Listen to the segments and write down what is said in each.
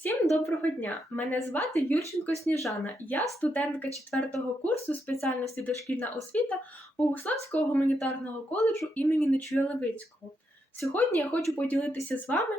Всім доброго дня! Мене звати Юрченко Сніжана. Я студентка 4 курсу спеціальності дошкільна освіта Богославського гуманітарного коледжу імені Нечуя Левицького. Сьогодні я хочу поділитися з вами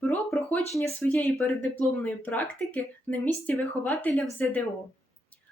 про проходження своєї переддипломної практики на місці вихователя в ЗДО.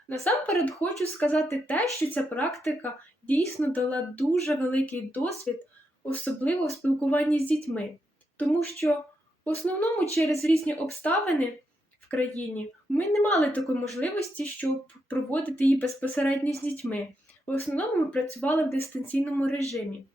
Насамперед хочу сказати те, що ця практика дійсно дала дуже великий досвід, особливо в спілкуванні з дітьми, тому що в основному через різні обставини в країні ми не мали такої можливості, щоб проводити її безпосередньо з дітьми. В основному ми працювали в дистанційному режимі.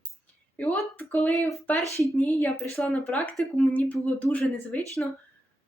І от коли в перші дні я прийшла на практику, мені було дуже незвично,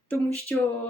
тому що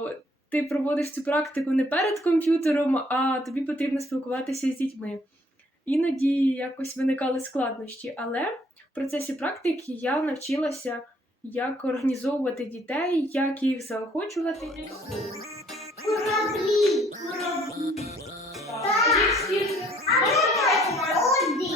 ти проводиш цю практику не перед комп'ютером, а тобі потрібно спілкуватися з дітьми. Іноді якось виникали складнощі, але в процесі практики я навчилася як організовувати дітей, як їх заохочувати. Кораблі, кораблі.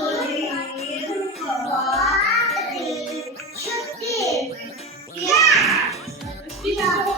Один, два, три, чотири, п'ять, п'ять.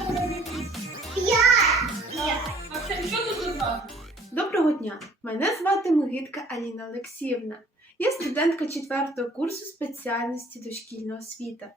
Доброго дня! Мене звати Мигитка Аліна Олексіївна. Я студентка 4 курсу спеціальності дошкільна освіта.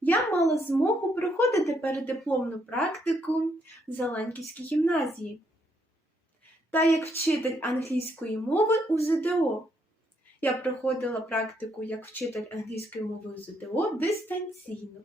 Я мала змогу проходити переддипломну практику в Зеленківській гімназії та як вчитель англійської мови у ЗДО. Я проходила практику як вчитель англійської мови у ЗДО дистанційно.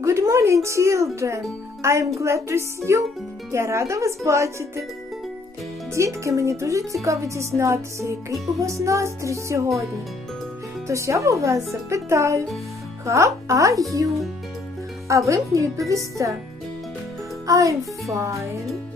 Good morning, children! I am glad to see you. Я рада вас бачити. Дітки, мені дуже цікаво дізнатися, який у вас настрій сьогодні. Тож я у вас запитаю, how are you? А ви мені відповісте. I'm fine.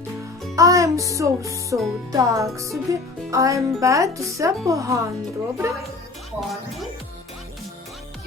I'm so so так собі. I'm bad, Усе погано, добре?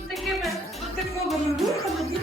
Такими дотиковими рухами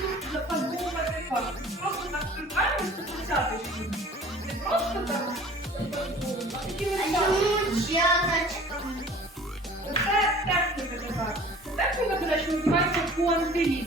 Ви не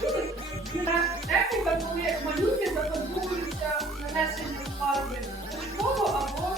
чули? Це техніка, коли малюнки зафарбовуються нанесенням фарби точково або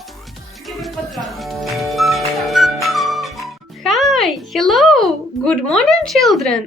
такими квадратами. Hi! Hello! Good morning, children!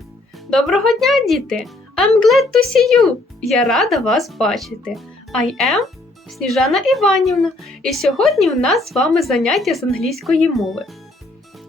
Доброго дня, діти! I'm glad to see you! Я рада вас бачити. I am Сніжана Іванівна, і сьогодні у нас з вами заняття з англійської мови.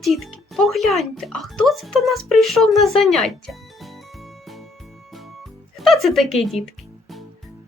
Дітки, погляньте, а хто це до нас прийшов на заняття? Хто це такий, дітки?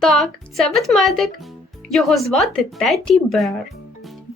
Так, це ведмедик. Його звати Теді Бер.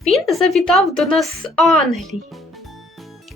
Він завітав до нас з Англії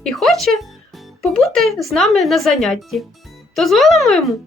і хоче побути з нами на занятті. Дозволимо йому?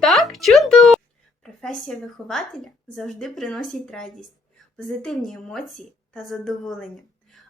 Так, чудово! Професія вихователя завжди приносить радість, позитивні емоції та задоволення.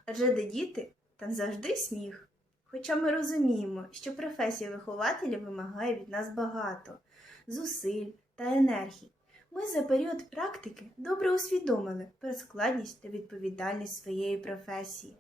Адже де діти, там завжди сміх. Хоча ми розуміємо, що професія вихователя вимагає від нас багато зусиль та енергії. Ми за період практики добре усвідомили про складність та відповідальність своєї професії.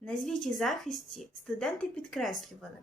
На звіті захисті студенти підкреслювали,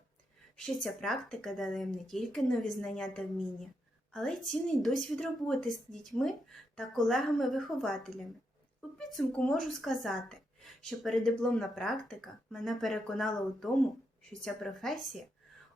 що ця практика дала їм не тільки нові знання та вміння, але й цінний досвід роботи з дітьми та колегами-вихователями. У підсумку можу сказати, що передипломна практика мене переконала у тому, що ця професія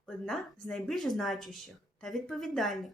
одна з найбільш значущих та відповідальних.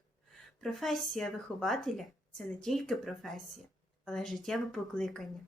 Професія вихователя це не тільки професія, але життєве покликання.